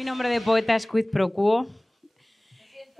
Mi nombre de poeta es Quid Pro Quo.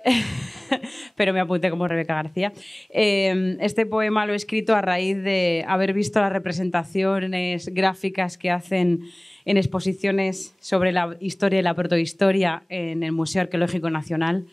pero me apunté como Rebeca García. Eh, este poema lo he escrito a raíz de haber visto las representaciones gráficas que hacen en exposiciones sobre la historia y la protohistoria en el Museo Arqueológico Nacional.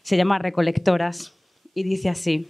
Se llama Recolectoras y dice así.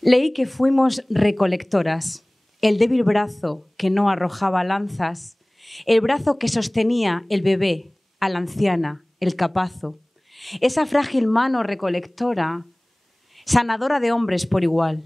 Leí que fuimos recolectoras, el débil brazo que no arrojaba lanzas, el brazo que sostenía el bebé, a la anciana, el capazo, esa frágil mano recolectora, sanadora de hombres por igual,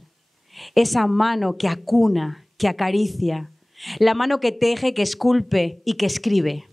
esa mano que acuna, que acaricia, la mano que teje, que esculpe y que escribe.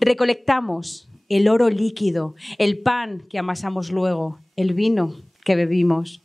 Recolectamos el oro líquido, el pan que amasamos luego, el vino que bebimos.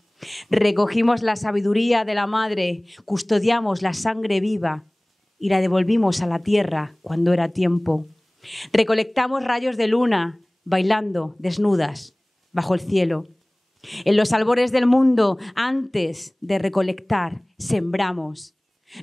Recogimos la sabiduría de la madre, custodiamos la sangre viva y la devolvimos a la tierra cuando era tiempo. Recolectamos rayos de luna, bailando desnudas bajo el cielo. En los albores del mundo, antes de recolectar, sembramos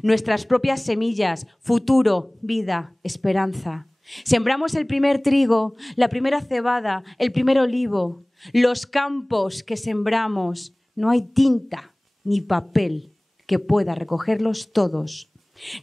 nuestras propias semillas, futuro, vida, esperanza. Sembramos el primer trigo, la primera cebada, el primer olivo, los campos que sembramos. No hay tinta ni papel que pueda recogerlos todos.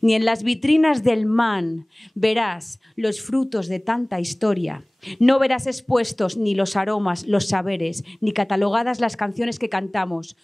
Ni en las vitrinas del man verás los frutos de tanta historia. No verás expuestos ni los aromas, los saberes, ni catalogadas las canciones que cantamos.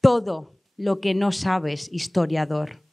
Todo lo que no sabes, historiador.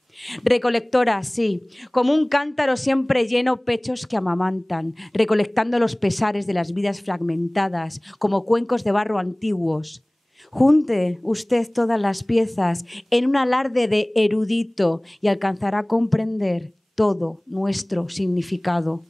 Recolectora, sí, como un cántaro siempre lleno pechos que amamantan, recolectando los pesares de las vidas fragmentadas, como cuencos de barro antiguos. Junte usted todas las piezas en un alarde de erudito y alcanzará a comprender todo nuestro significado.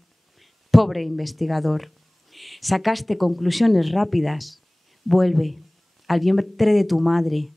Pobre investigador, sacaste conclusiones rápidas. Vuelve al vientre de tu madre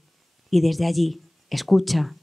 y desde allí escucha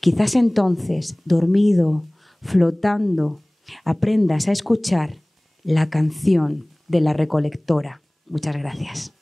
Quizás entonces, dormido, flotando, aprendas a escuchar la canción de la recolectora. Muchas gracias.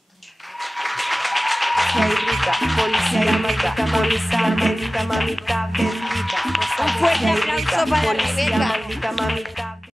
Un fuerte aplauso para Rebeca.